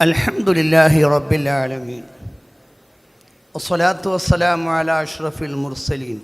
അൽഹംദുലില്ലാഹി റബ്ബിൽ ആലമീൻ. വസ്സലാത്തു വസ്സലാമു അല അഷ്റഫിൽ മുർസലീൻ.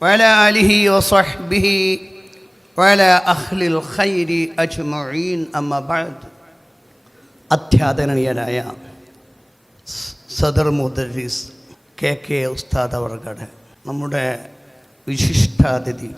വല അലിഹി വസഹ്ബിഹി വല അഹ്ലിൽ ഖൈരി അജ്മഈൻ. അമ്മ ബഅദ്. അത്യാദരണീയനായ സദർ മുദരീസ് കെ കെ ഉസ്താദ് അവർക്കടെ നമ്മുടെ വിശിഷ്ടാതിഥി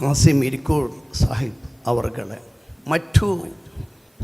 കാസിം ഇരിക്കൂർ സാഹിബ് അവർക്കടെ മറ്റു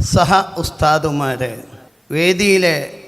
സഹ ഉസ്താദുമാരെ വേദിയിലെ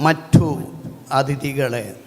മറ്റു അതിഥികളെ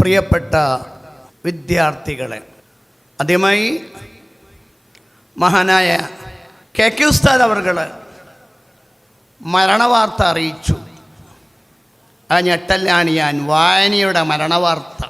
പ്രിയപ്പെട്ട വിദ്യാർത്ഥികളെ. ആദ്യമായി മഹാനായ കെ കെ ഉസ്താദ് അവർകൾ മരണവാർത്ത അറിയിച്ചു. ആ ഞെട്ടല്ലാണ് ഞാൻ വായനയുടെ മരണവാർത്ത.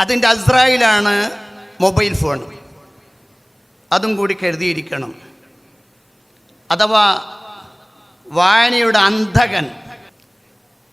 അതിന്റെ അസ്രായിലാണ് മൊബൈൽ ഫോൺ. അതും കൂടി കരുതിയിരിക്കണം. അഥവാ വായനയുടെ അന്ധകൻ.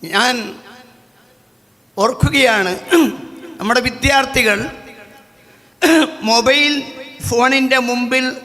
ഞാൻ ഓർക്കുകയാണ് നമ്മുടെ വിദ്യാർത്ഥികൾ മൊബൈൽ ഫോണിന്റെ മുമ്പിൽ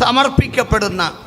സമർപ്പിക്കപ്പെടുന്ന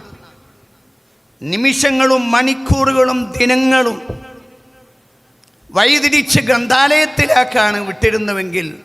നിമിഷങ്ങളും മണിക്കൂറുകളും ദിനങ്ങളും വഴിതിരിച്ച് ഗ്രന്ഥാലയത്തിലേക്കാണ് വിട്ടിരുന്നുവെങ്കിൽ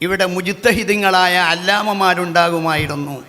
ഇവിടെ മുജിത്തഹിതങ്ങളായ അല്ലാമമാരുണ്ടാകുമായിരുന്നു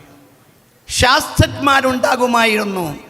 ശാസ്ത്രജ്ഞന്മാരുണ്ടാകുമായിരുന്നു.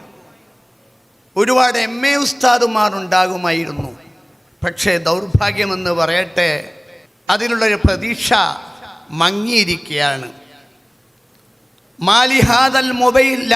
ഒരുപാട് എം എ ഉസ്താദുമാർ ഉണ്ടാകുമായിരുന്നു പക്ഷേ ദൗർഭാഗ്യമെന്ന് പറയട്ടെ അതിലുള്ളൊരു പ്രതീക്ഷ മങ്ങിയിരിക്കുകയാണ്. മാലിഹാദൽ മൊബൈൽ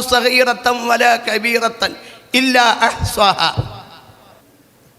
സഗീറത്തൻ വല കബീറത്തൻ ഇല്ല അഹ്സ്വാഹ.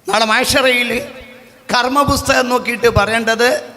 നാളെ മാഷറയിൽ കർമ്മപുസ്തകം നോക്കിയിട്ട് പറയേണ്ടത്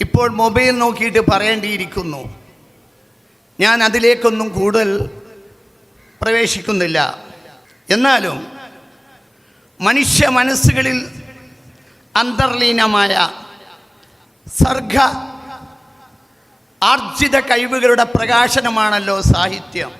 ഇപ്പോൾ മൊബൈൽ നോക്കിയിട്ട് പറയേണ്ടിയിരിക്കുന്നു. ഞാൻ അതിലേക്കൊന്നും കൂടുതൽ പ്രവേശിക്കുന്നില്ല. എന്നാലും മനുഷ്യ മനസ്സുകളിൽ അന്തർലീനമായ സർഗ ആർജിത കഴിവുകളുടെ പ്രകാശനമാണല്ലോ സാഹിത്യം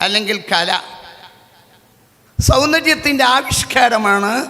അല്ലെങ്കിൽ കല. സൗന്ദര്യത്തിന്റെ ആവിഷ്കാരമാണ്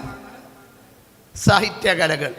സാഹിത്യകലകൾ.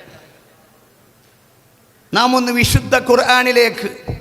നാം ഒന്ന് വിശുദ്ധ ഖുർആാനിലേക്ക്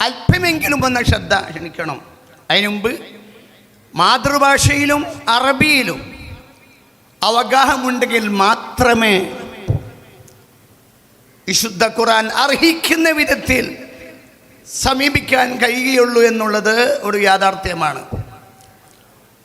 അല്പമെങ്കിലും ഒന്ന് ശ്രദ്ധ ക്ഷണിക്കണം. അതിനുമുമ്പ് മാതൃഭാഷയിലും അറബിയിലും അവഗാഹമുണ്ടെങ്കിൽ മാത്രമേ വിശുദ്ധ ഖുറാൻ അർഹിക്കുന്ന വിധത്തിൽ സമീപിക്കാൻ കഴിയുകയുള്ളൂ എന്നുള്ളത് ഒരു യാഥാർത്ഥ്യമാണ്.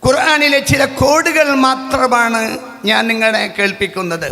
ഖുർആാനിലെ ചില കോഡുകൾ മാത്രമാണ് ഞാൻ നിങ്ങളെ കേൾപ്പിക്കുന്നത്.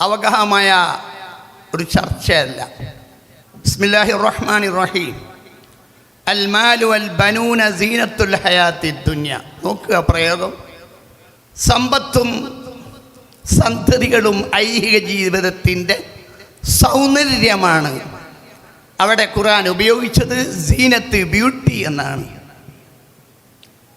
അവഗാഹമായ ഒരു ചർച്ചയല്ല. ബിസ്മില്ലാഹി റഹ്മാൻ റഹീം. അൽ മാലു അൽ ബനൂന സീനത്തുൽ ഹയാത്തി ദുന്യ. നോക്കുക പ്രയോഗം. സമ്പത്തും സന്തതികളും ഐഹിക ജീവിതത്തിന്റെ സൗന്ദര്യമാണ്. അവിടെ ഖുർആൻ ഉപയോഗിച്ചത് സീനത്ത് ബ്യൂട്ടി എന്നാണ്.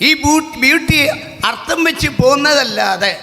ഈ ബ്യൂട്ടി അർത്ഥം വെച്ച് പോകുന്നതല്ലാതെ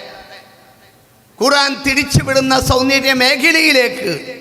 ഖുർആൻ തിരിച്ചുവിടുന്ന സൗന്ദര്യ മേഖലയിലേക്ക്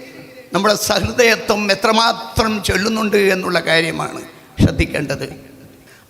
നമ്മുടെ സഹൃദയത്വം എത്രമാത്രം ചൊല്ലുന്നുണ്ട് എന്നുള്ള കാര്യമാണ്. ശ്രദ്ധിക്കേണ്ടത്.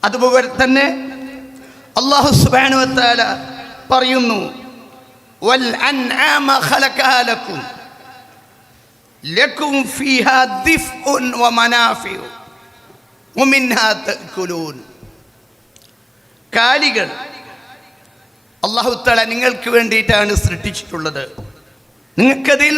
അതുപോലെ തന്നെ അള്ളാഹു സുബാനുവത്താല പറയുന്നു വൽ ലക്കും കാലികൾ അള്ളാഹുത്തല തല നിങ്ങൾക്ക് വേണ്ടിയിട്ടാണ് സൃഷ്ടിച്ചിട്ടുള്ളത്. നിങ്ങൾക്കതിൽ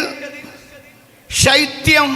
ശൈത്യം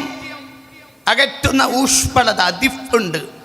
അകറ്റുന്ന ഊഷ്മളത ദിഫുണ്ട്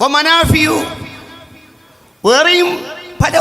മനാഫിയു വേറെയും പല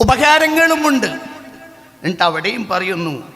ഉപകാരങ്ങളുമുണ്ട്. എന്നിട്ട് അവിടെയും പറയുന്നു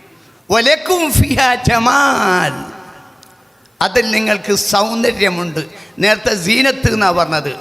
ഒലക്കും ഫിയ ജമാൽ. അതിൽ നിങ്ങൾക്ക് സൗന്ദര്യമുണ്ട്. നേരത്തെ സീനത്ത് എന്നാണ് പറഞ്ഞത്?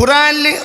ഖുറാനിൽ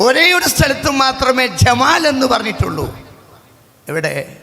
ഒരേ ഒരു സ്ഥലത്ത് മാത്രമേ ജമാൽ എന്ന് പറഞ്ഞിട്ടുള്ളൂ. ഇവിടെ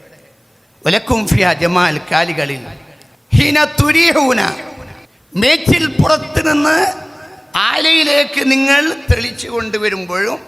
ഒലക്കും ഫിയ ജമാൽ കാലികളിൽ. ഹീന തുരീഹൂന. മേച്ചിൽ പുറത്ത് നിന്ന് ആലയിലേക്ക് നിങ്ങൾ തെളിച്ചു കൊണ്ടുവരുമ്പോഴും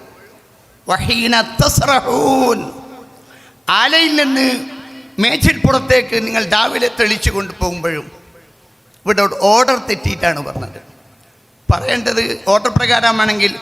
വഹീന തസ്രഹൂൻ ആലയിൽ നിന്ന് മേച്ചിൽ പുറത്തേക്ക് നിങ്ങൾ രാവിലെ തെളിച്ചു കൊണ്ടുപോകുമ്പോഴും ഇവിടെ ഓർഡർ തെറ്റിയിട്ടാണ് പറഞ്ഞത്. പറയേണ്ടത് ഓർഡർ പ്രകാരമാണെങ്കിൽ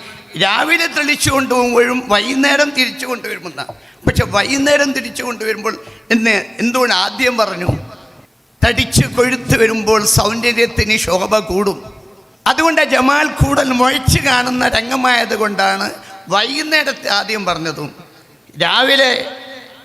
രാവിലെ തെളിച്ചു കൊണ്ടുപോകുമ്പോഴും വൈകുന്നേരം തിരിച്ചു കൊണ്ടുവരുമെന്നാണ് പക്ഷെ വൈകുന്നേരം തിരിച്ചു കൊണ്ടുവരുമ്പോൾ എന്ന് എന്തുകൊണ്ട് ആദ്യം പറഞ്ഞു? തടിച്ച് കൊഴുത്ത് വരുമ്പോൾ സൗന്ദര്യത്തിന് ശോഭ കൂടും. അതുകൊണ്ട് ജമാൽ കൂടൽ മുഴച്ചു കാണുന്ന രംഗമായത് കൊണ്ടാണ് വൈകുന്നേരത്തെ ആദ്യം പറഞ്ഞതും. രാവിലെ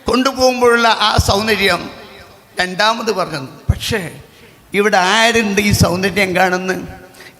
കൊണ്ടുപോകുമ്പോഴുള്ള ആ സൗന്ദര്യം രണ്ടാമത് പറഞ്ഞത്. പക്ഷേ ഇവിടെ ആരുണ്ട് ഈ സൗന്ദര്യം കാണുന്നത്?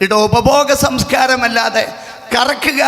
ഇവിടെ ഉപഭോഗ സംസ്കാരമല്ലാതെ കറക്കുക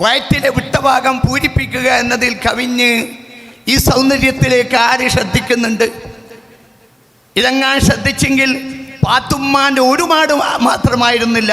വയറ്റിലെ വിട്ടഭാഗം പൂരിപ്പിക്കുക എന്നതിൽ കവിഞ്ഞ് ഈ സൗന്ദര്യത്തിലേക്ക് ആര് ശ്രദ്ധിക്കുന്നുണ്ട്? ഇതെങ്ങാൻ ശ്രദ്ധിച്ചെങ്കിൽ പാത്തുമ്മാന്റെ ഒരുപാട് മാത്രമായിരുന്നില്ല.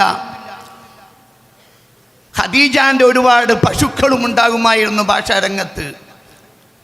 ഖദീജാന്റെ ഒരുപാട് പശുക്കളും ഉണ്ടാകുമായിരുന്നു ഭാഷാരംഗത്ത്.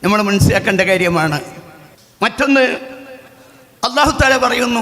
നമ്മൾ മനസ്സിലാക്കേണ്ട കാര്യമാണ്. മറ്റൊന്ന് അള്ളാഹു താല പറയുന്നു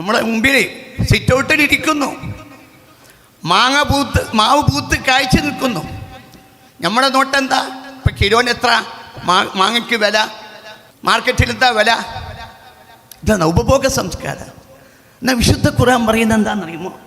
നമ്മളെ മുമ്പിൽ സിറ്റൗട്ടിലിരിക്കുന്നു മാങ്ങ പൂത്ത് മാവ് പൂത്ത് കാഴ്ച നിൽക്കുന്നു. നമ്മുടെ നോട്ടെന്താ? ഇപ്പം കിലോന് എത്ര? മാ മാങ്ങയ്ക്ക് വില? മാർക്കറ്റിൽ എന്താ വില? ഇതാണ് ഉപഭോഗ സംസ്കാരം. എന്നാൽ വിശുദ്ധ ഖുർആൻ പറയുന്നത് എന്താണെന്നറിയുമോ?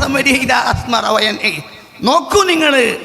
സമരി ഇലാ അസ്മറവയൻ നോക്കൂ നിങ്ങൾ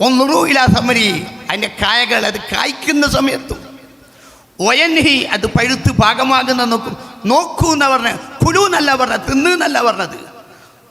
ഒന്നുറൂയിലാ സമരി. അതിന്റെ കായകൾ അത് കായ്ക്കുന്ന സമയത്തും. ഒയൻഹി അത് പഴുത്ത് പാകമാകുന്ന നോക്കും. നോക്കൂ എന്ന് പറഞ്ഞ കുലു എന്നല്ല പറഞ്ഞത്. തിന്നു എന്നല്ല പറഞ്ഞത്.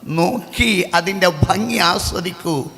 നോക്കി അതിന്റെ ഭംഗി ആസ്വദിക്കൂ.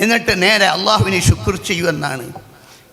എന്നിട്ട് നേരെ അള്ളാഹുവിനെ ശുക്ർ ചെയ്യൂ എന്നാണ്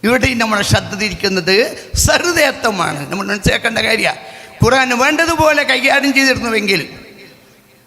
ഇവിടെ നമ്മുടെ ശ്രദ്ധ തിരിക്കുന്നത് സഹൃദയത്വമാണ്. നമ്മൾ മനസ്സിലാക്കേണ്ട കാര്യമാണ്. ഖുറാൻ വേണ്ടതുപോലെ കൈകാര്യം ചെയ്തിരുന്നുവെങ്കിൽ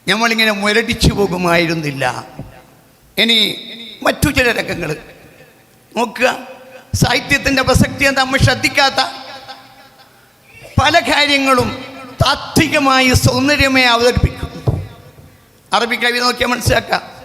നമ്മളിങ്ങനെ മുരടിച്ചു പോകുമായിരുന്നില്ല. ഇനി മറ്റു ചില രംഗങ്ങൾ. നോക്കുക. സാഹിത്യത്തിന്റെ പ്രസക്തിയെ നമ്മൾ ശ്രദ്ധിക്കാത്ത പല കാര്യങ്ങളും താത്വികമായി സൗന്ദര്യമേ അവതരിപ്പിക്കും. അറബി കവി നോക്കിയാൽ മനസ്സിലാക്കാം.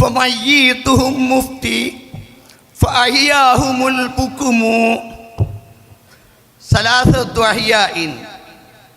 ഫമയ്യിതുഹും മുഫ്തി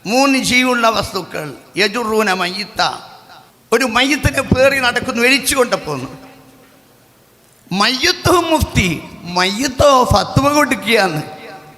മൂന്ന് ജീവുള്ള വസ്തുക്കൾ. യജുറൂന മയ്യത്ത. ഒരു മയ്യത്തിനെ പേറി നടക്കുന്നു എഴിച്ചു കൊണ്ടപ്പോന്നു മയ്യത്തോ മുഫ്തി. മയ്യത്തോ ഫത്വ കൊടുക്കുകയാണ്.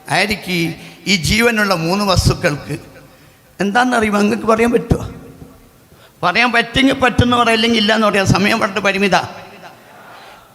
ആയിരിക്കും ഈ ജീവനുള്ള മൂന്ന് വസ്തുക്കൾക്ക്. എന്താണെന്നറിയുമോ നിങ്ങൾക്ക് പറയാൻ പറ്റുമോ പറയാൻ പറ്റുമെങ്കിൽ പറ്റുമെന്ന് പറയില്ലെങ്കിൽ ഇല്ല എന്ന് പറയാം സമയം പറഞ്ഞിട്ട് പരിമിത.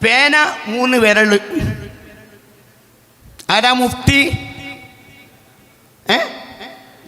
പേന മൂന്ന് വിരൽ ആരാ മുഫ്തി? ഏ?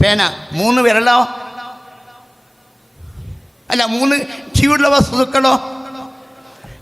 പേന മൂന്ന് വിരളോ അല്ല മൂന്ന് ജീവുള്ള വസ്തുക്കളോ?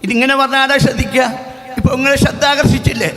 ഇതിങ്ങനെ പറഞ്ഞാൽ ആരാ ശ്രദ്ധിക്കുക? ഇപ്പൊ നിങ്ങളെ ശ്രദ്ധ ആകർഷിച്ചില്ലേ?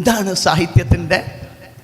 ഇതാണ് സാഹിത്യത്തിന്റെ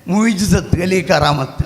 മുയിജിസത്ത് അല്ലെങ്കിൽ കറാമത്ത്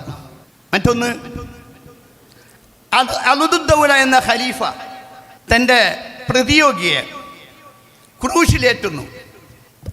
മറ്റൊന്ന് അലുദുദ്ദൗല എന്ന ഖലീഫ തന്റെ പ്രതിയോഗിയെ ക്രൂശിലേറ്റുന്നു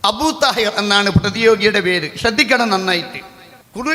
അബൂ എന്നാണ് പ്രതിയോഗിയുടെ പേര്. ശ്രദ്ധിക്കണം നന്നായിട്ട്.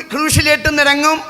ക്രൂശിലേറ്റുന്ന രംഗം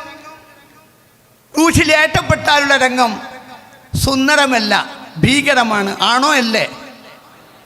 ക്രൂശിലേറ്റപ്പെട്ടാലുള്ള രംഗം സുന്ദരമല്ല ഭീകരമാണ്. ആണോ അല്ലേ?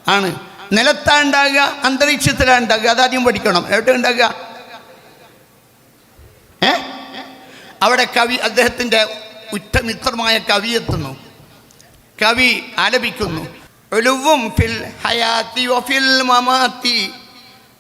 ആണ്. നിലത്താ ഉണ്ടാകുക അന്തരീക്ഷത്തിലാ ഉണ്ടാകുക അതാദ്യം പഠിക്കണം. എവിടെ ഉണ്ടാകുക? ഏ? അവിടെ കവി അദ്ദേഹത്തിന്റെ ഉറ്റമിത്രമായ കവി എത്തുന്നു. കവി ആലപിക്കുന്നു. ഒലുവും ഫിൽ ഹയാത്തി ഫിൽ മമാത്തി.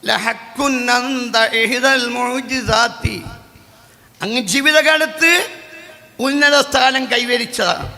ലഹക്കുന്നുജിസാത്തി അങ്ങ് ജീവിതകാലത്ത് ഉന്നത സ്ഥാനം കൈവരിച്ചതാണ്.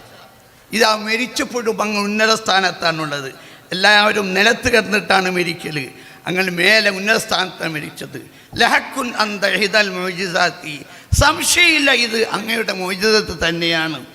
ഇതാ മരിച്ചപ്പോഴും അങ്ങ് ഉന്നത സ്ഥാനത്താണുള്ളത് എല്ലാവരും നിലത്ത് കിടന്നിട്ടാണ് മരിക്കൽ അങ്ങൾ മേലെ ഉന്നത സ്ഥാനത്താണ് മരിച്ചത്. ലഹക്കുൻ അന്ത ഹിതൽ മോജിസാത്തി സംശയമില്ല ഇത് അങ്ങയുടെ മോചിതത്ത് തന്നെയാണ്.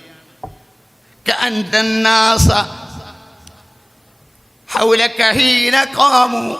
حولك حين قاموا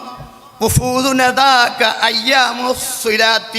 وفود ذاك أيام الصلاة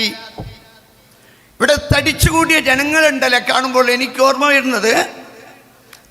ഇവിടെ തടിച്ചുകൂടിയ ജനങ്ങളുണ്ടല്ലോ കാണുമ്പോൾ എനിക്ക് ഓർമ്മ വരുന്നത്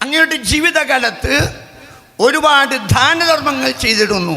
അങ്ങയുടെ ജീവിതകാലത്ത് ഒരുപാട് ദാനധർമ്മങ്ങൾ ചെയ്തിരുന്നു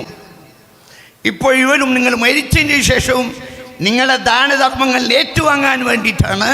ഇപ്പോൾ ഇവരും നിങ്ങൾ മരിച്ചതിന് ശേഷവും നിങ്ങളെ ദാനധർമ്മങ്ങൾ ഏറ്റുവാങ്ങാൻ വേണ്ടിയിട്ടാണ്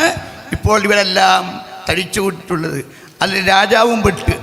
ഇപ്പോൾ ഇവരെല്ലാം തടിച്ചുകൂട്ടിട്ടുള്ളത് അതിൽ രാജാവും പെട്ട്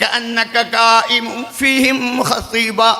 كأنك قائم فيهم خصيبا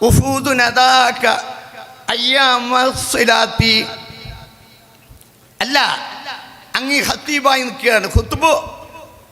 وفود نداك أيام الصلاة അല്ല അങ്ങ് ഹത്തീബായി നിൽക്കുകയാണ് ഖുത്തുബ്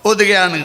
ഓതുകയാണ്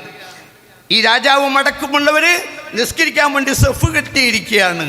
ഈ രാജാവും അടക്കമുള്ളവര് നിസ്കരിക്കാൻ വേണ്ടി സെഫ് കെട്ടിയിരിക്കുകയാണ്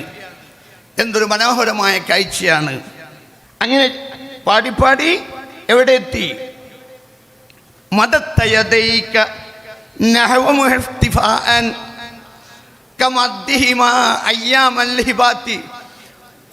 എന്തൊരു മനോഹരമായ കാഴ്ചയാണ് അങ്ങനെ പാടിപ്പാടി എവിടെ എത്തി മതത്തയതൈക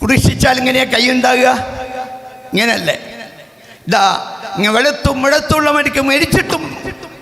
കുടിശിച്ചാൽ ഇങ്ങനെയാ കൈ ഉണ്ടാകുക ഇങ്ങനല്ലേ ഇതാ വെളുത്തും വെളുത്തുള്ള മരിക്കും മരിച്ചിട്ടും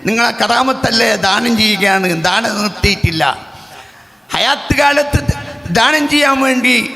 നിങ്ങളെ കറാമത്തല്ലേ ദാനം ചെയ്യുകയാണ്. ദാനം നിർത്തിയിട്ടില്ല. ഹയാത്ത് കാലത്ത് ദാനം ചെയ്യാൻ വേണ്ടി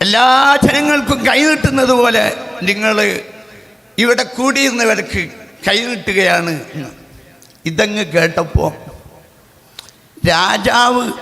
എല്ലാ ജനങ്ങൾക്കും കൈനീട്ടുന്നത് പോലെ നിങ്ങൾ ഇവിടെ കൂടിയിരുന്നവർക്ക് കൈനീട്ടുകയാണ് എന്ന്. ഇതങ്ങ് കേട്ടപ്പോൾ രാജാവ്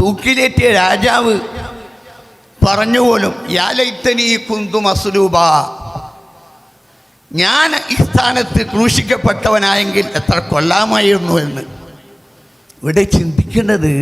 തൂക്കിലേറ്റിയ രാജാവ് പറഞ്ഞു പോലും യാലൈത്തനി കുന്തു മസ്ലൂബ. ഞാൻ ഈ സ്ഥാനത്ത് ക്രൂശിക്കപ്പെട്ടവനായെങ്കിൽ എത്ര കൊല്ലാമായിരുന്നു എന്ന്. ഇവിടെ ചിന്തിക്കേണ്ടത്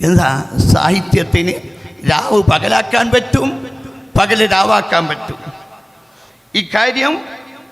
എന്താ? സാഹിത്യത്തിന് രാവ് പകലാക്കാൻ പറ്റും പകൽ രാവാക്കാൻ പറ്റും. ഈ കാര്യം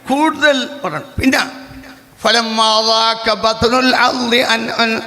കൂടുതൽ പറഞ്ഞു പിന്നെ فلما ضاق بطن الأرض أن أن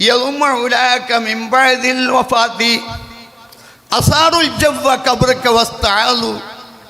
يضم علاك من بعد الوفاة أصاروا الجو كبرك واستعاذوا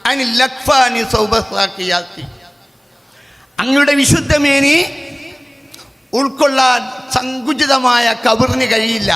عن الأكفان صوب الساقيات അങ്ങയുടെ വിശുദ്ധമേനി ഉൾക്കൊള്ളാൻ സങ്കുചിതമായ കബറിന് കഴിയില്ല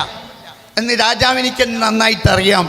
എന്ന് രാജാവിനിക്ക് നന്നായിട്ട് അറിയാം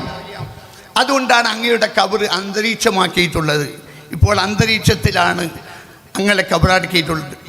അതുകൊണ്ടാണ് അങ്ങയുടെ കബർ അന്തരീക്ഷമാക്കിയിട്ടുള്ളത് ഇപ്പോൾ അന്തരീക്ഷത്തിലാണ് അങ്ങനെ കബറാക്കിയിട്ടുള്ളത് ഫലം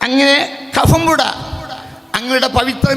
അങ്ങനെ കഫംപുട അങ്ങയുടെ പവിത്ര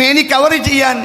മേനി കവർ ചെയ്യാൻ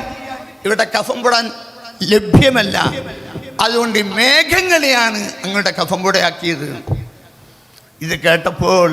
ഇവിടെ കഫംപുടാൻ ലഭ്യമല്ല. അതുകൊണ്ട് മേഘങ്ങളെയാണ് അങ്ങയുടെ കഫംപുടയാക്കിയത് ഇത് കേട്ടപ്പോൾ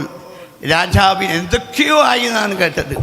രാജാവിന് എന്തൊക്കെയോ ആയി എന്നാണ് കേട്ടത്.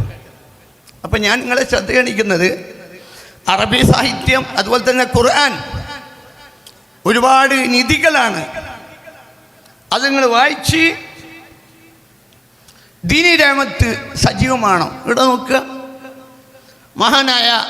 അപ്പം ഞാൻ നിങ്ങളെ ശ്രദ്ധ കാണിക്കുന്നത് അറബി സാഹിത്യം അതുപോലെ തന്നെ ഖുർആൻ ഒരുപാട് നിധികളാണ്. അത് നിങ്ങൾ വായിച്ച് ദീനി രാമത്ത് സജീവമാണോ? ഇവിടെ നോക്കുക. മഹാനായ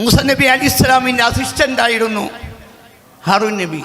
മുസനബി അലി ഇസ്ലാമിന്റെ അസിസ്റ്റന്റായിരുന്നു ഹാറൂൻ നബി.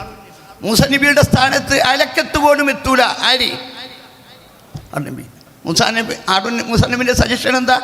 മൂസനബിയുടെ സ്ഥാനത്ത് അലക്കത്ത് പോലും എത്തൂല. ആരി? ഹാറൂൻ നബി. മുസാനബി ഹാറൂൻ മുസനബിന്റെ സജഷൻ എന്താ?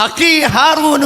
അഖി ഹാറൂൻ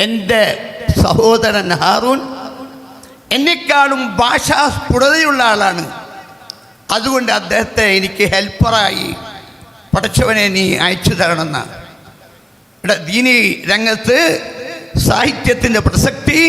എന്റെ സഹോദരൻ ഹാറൂൻ എന്നെക്കാളും ഭാഷാ സ്ഫുടതയുള്ള ആളാണ്. അതുകൊണ്ട് അദ്ദേഹത്തെ എനിക്ക് ഹെൽപ്പറായി. പഠിച്ചവനെ നീ അയച്ചു തരണമെന്നാണ് ഇവിടെ ദീനി രംഗത്ത് സാഹിത്യത്തിന്റെ പ്രസക്തി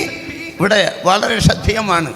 ഇവിടെ വളരെ ശ്രദ്ധേയമാണ്.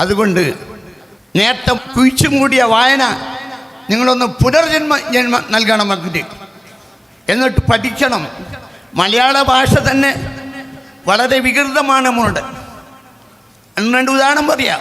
അതുകൊണ്ട് നേട്ടം കുഴിച്ചു മൂടിയ വായന നിങ്ങളൊന്ന് പുനർജന്മ ജന്മ നൽകണം അതിന് എന്നിട്ട് പഠിക്കണം. മലയാള ഭാഷ തന്നെ വളരെ വികൃതമാണ് നമ്മളുടെ രണ്ട് ഉദാഹരണം പറയാം.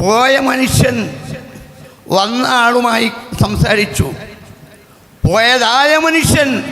പോയ മനുഷ്യൻ വന്ന ആളുമായി സംസാരിച്ചു. പോയതായ മനുഷ്യൻ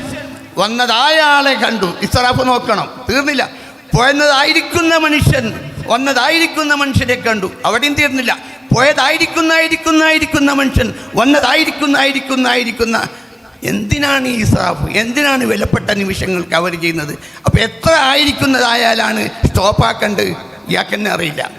വന്നതായ ആളെ കണ്ടു. ഇസ്രാഫ് നോക്കണം. തീർന്നില്ല. പോയെന്നതായിരിക്കുന്ന മനുഷ്യൻ വന്നതായിരിക്കുന്ന മനുഷ്യരെ കണ്ടു. അവിടെയും തീർന്നില്ല. പോയതായിരിക്കുന്നായിരിക്കുന്നായിരിക്കുന്ന മനുഷ്യൻ വന്നതായിരിക്കുന്നായിരിക്കുന്നായിരിക്കുന്ന എന്തിനാണ് ഈ ഇസ്രാഫ്? എന്തിനാണ് വിലപ്പെട്ട നിമിഷങ്ങൾ കവർ ചെയ്യുന്നത്? അപ്പോൾ എത്ര ആയിരിക്കുന്നതായാലാണ് സ്റ്റോപ്പാക്കേണ്ടത്? ഇയാൾക്കെന്നെ അറിയില്ല.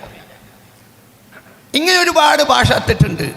ഇങ്ങനെ ഒരുപാട് ഭാഷ തെറ്റുണ്ട്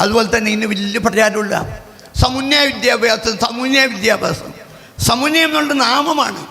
അതുപോലെ തന്നെ ഇന്ന് വലിയ പ്രചാരമുള്ള സമുന്നയ വിദ്യാഭ്യാസം സമുന്നയ വിദ്യാഭ്യാസം. സമുന്നയം എന്നുള്ള നാമമാണ്.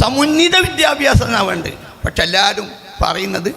സമുന്നിത വിദ്യാഭ്യാസം എന്നാണ് വേണ്ടത്. പക്ഷെ എല്ലാവരും പറയുന്നത്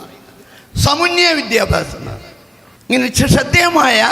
സമുന്നയ വിദ്യാഭ്യാസം എന്നാണ് ഇങ്ങനെ ശ്രദ്ധേയമായ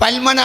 പൽമന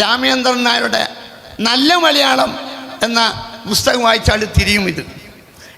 രാമചന്ദ്രൻ നായരുടെ നല്ല മലയാളം എന്ന പുസ്തകം വായിച്ചാൽ തിരിയും ഇത്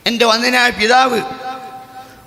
എന്റെ വന്ദനായ പിതാവ്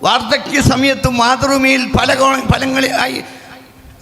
വാർദ്ധക്യ സമയത്ത് മാതൃഭൂമിയിൽ പല ഫലങ്ങളിലായി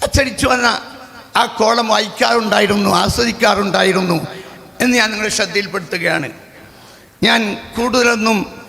അച്ചടിച്ചു വന്ന ആ കോളം വായിക്കാറുണ്ടായിരുന്നു ആസ്വദിക്കാറുണ്ടായിരുന്നു എന്ന് ഞാൻ നിങ്ങളെ ശ്രദ്ധയിൽപ്പെടുത്തുകയാണ്. ഞാൻ കൂടുതലൊന്നും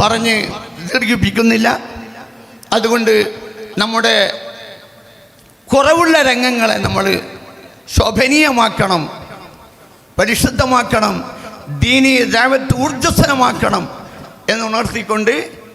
പറഞ്ഞ് ദീർഘിപ്പിക്കുന്നില്ല. അതുകൊണ്ട് നമ്മുടെ കുറവുള്ള രംഗങ്ങളെ നമ്മൾ ശോഭനീയമാക്കണം പരിശുദ്ധമാക്കണം ദീനീയ ദാവത്ത് ഊർജസ്വലമാക്കണം എന്ന് ഉണർത്തിക്കൊണ്ട്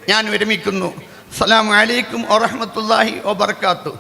ഞാൻ വിരമിക്കുന്നു. അസ്സലാമു അലൈക്കും വറഹ്മത്തുള്ളാഹി വബർക്കാത്തു